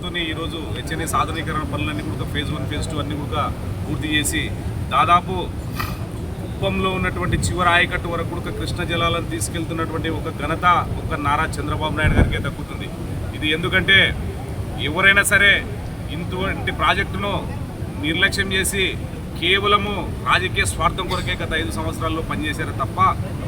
కోరికతోనే ఈరోజు హెచ్ఎన్ఏ సాధనీకరణ పనులన్నీ కూడా ఫేజ్ వన్ ఫేజ్ టూ అన్నీ కూడా పూర్తి చేసి దాదాపు కుప్పంలో ఉన్నటువంటి చివరి ఆయకట్టు వరకు కూడా కృష్ణ జలాలను తీసుకెళ్తున్నటువంటి ఒక ఘనత ఒక నారా చంద్రబాబు నాయుడు గారికే దక్కుతుంది. ఇది ఎందుకంటే ఎవరైనా సరే ఇటువంటి ప్రాజెక్టును నిర్లక్ష్యం చేసి కేవలము రాజకీయ స్వార్థం కొరకే గత ఐదు సంవత్సరాల్లో పనిచేశారు తప్ప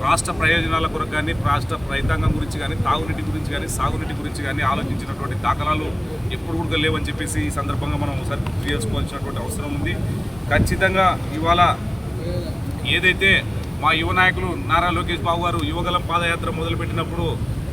రాష్ట్ర ప్రయోజనాల కొరకు కానీ రాష్ట్ర రైతాంగం గురించి కానీ తాగునీటి గురించి కానీ సాగునీటి గురించి కానీ ఆలోచించినటువంటి దాఖలాలు ఎప్పుడు కూడా లేవని చెప్పేసి ఈ సందర్భంగా మనం ఒకసారి గుర్తు చేసుకోవాల్సినటువంటి అవసరం ఉంది. ఖచ్చితంగా ఇవాళ ఏదైతే మా యువ నాయకులు నారా లోకేష్ బాబు గారు యువగలం పాదయాత్ర మొదలుపెట్టినప్పుడు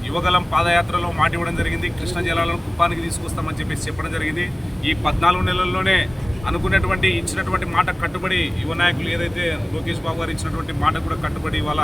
యువగలం పాదయాత్రలో మాట ఇవ్వడం జరిగింది. కృష్ణ జలాలను కుప్పానికి తీసుకొస్తామని చెప్పేసి చెప్పడం జరిగింది. ఈ పద్నాలుగు నెలల్లోనే అనుకున్నటువంటి ఇచ్చినటువంటి మాట కట్టుబడి యువ నాయకులు ఏదైతే లోకేష్ బాబు గారు ఇచ్చినటువంటి మాట కూడా కట్టుబడి ఇవాళ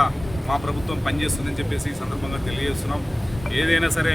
మా ప్రభుత్వం పనిచేస్తుందని చెప్పేసి ఈ సందర్భంగా తెలియజేస్తున్నాం. ఏదైనా సరే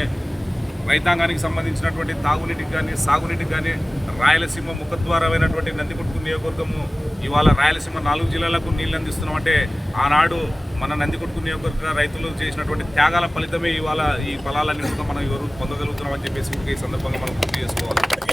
రైతాంగానికి సంబంధించినటువంటి తాగునీటికి కానీ సాగునీటికి కానీ రాయలసీమ ముఖద్వారమైనటువంటి నందికొట్టు నియోజకవర్గము ఇవాళ రాయలసీమ నాలుగు జిల్లాలకు నీళ్ళు అందిస్తున్నామంటే ఆనాడు మన నందికొట్టు నియోజకవర్గ రైతులు చేసినటువంటి త్యాగాల ఫలితమే ఇవాళ ఈ ఫలాలన్నీ కూడా మనం ఎవరు పొందగలుగుతున్నామని చెప్పేసి ఈ సందర్భంగా మనం గుర్తు చేసుకోవాలి.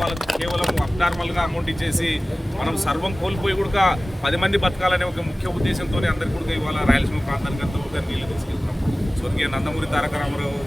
వాళ్ళకు కేవలం అబ్నార్మల్గా అమౌంట్ ఇచ్చేసి మనం సర్వం కోల్పోయి కూడా పది మంది బతకాలనే ఒక ముఖ్య ఉద్దేశంతో అందరికీ కూడా ఇవాళ రాయలసీమ ప్రాంతానికి అంతా కూడా నీళ్ళు తీసుకెళ్తున్నాం. స్వర్గీయ నందమూరి తారక రామారావు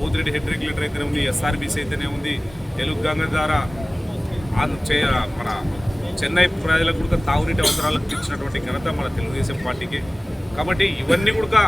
పోతిరెడ్డి హెడ్ రెగ్యులేటర్ అయితేనే ఉంది ఎస్ఆర్బీసీ అయితేనే ఉంది తెలుగు గంగ ద్వారా మన చెన్నై ప్రజలకు కూడా తాగునీటి అవసరాలకు తెచ్చినటువంటి ఘనత మన తెలుగుదేశం పార్టీకి. కాబట్టి ఇవన్నీ కూడా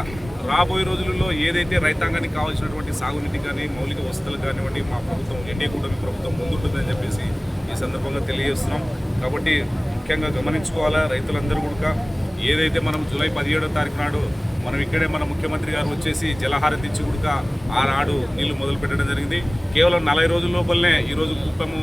రాబోయే రోజులలో ఏదైతే రైతాంగానికి కావాల్సినటువంటి సాగునీటి కానీ మౌలిక వసతులు కానివ్వండి మా ప్రభుత్వం ఎన్డీ కూటమి ప్రభుత్వం ముందుంటుందని చెప్పేసి ఈ సందర్భంగా తెలియజేస్తున్నాం. కాబట్టి ముఖ్యంగా గమనించుకోవాలా రైతులందరూ కూడా. ఏదైతే మనం జూలై పదిహేడో తారీఖు నాడు మనం ఇక్కడే మన ముఖ్యమంత్రి గారు వచ్చేసి జలహారతి ఇచ్చి కూడా ఆనాడు నీళ్ళు మొదలు పెట్టడం జరిగింది. కేవలం నలభై రోజుల లోపలనే ఈరోజు కుప్పము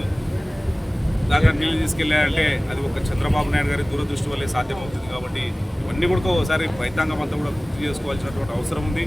దాకా నీళ్ళు తీసుకెళ్ళారంటే అది ఒక చంద్రబాబు నాయుడు గారి దూరదృష్టి వల్లే సాధ్యమవుతుంది కాబట్టి ఇవన్నీ కూడా ఒకసారి రైతాంగం అంతా కూడా గుర్తు చేసుకోవాల్సినటువంటి అవసరం ఉంది.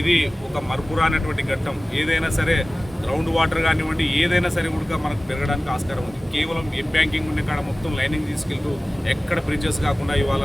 ఇది ఒక మరుపురానటువంటి ఘట్టం. ఏదైనా సరే గ్రౌండ్ వాటర్ కానివ్వండి ఏదైనా సరే కూడా మనకు పెరగడానికి ఆస్కారం ఉంది. కేవలం ఎం బ్యాంకింగ్ ఉండే కాడ మొత్తం లైనింగ్ తీసుకెళ్తూ ఎక్కడ బ్రిడ్జెస్ కాకుండా ఇవాళ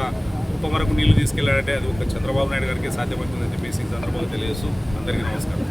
ఉప వరకు నీళ్ళు తీసుకెళ్ళారంటే అది ఒక చంద్రబాబు నాయుడు గారికి సాధ్యమవుతుందని చెప్పేసి సందర్భంగా తెలియజేస్తూ అందరికీ నమస్కారం.